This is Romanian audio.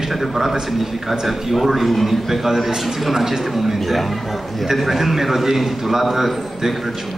Este adevărată semnificația fiorului unic pe care le simțim în aceste momente, da, da, interpretând melodia intitulată De Crăciun.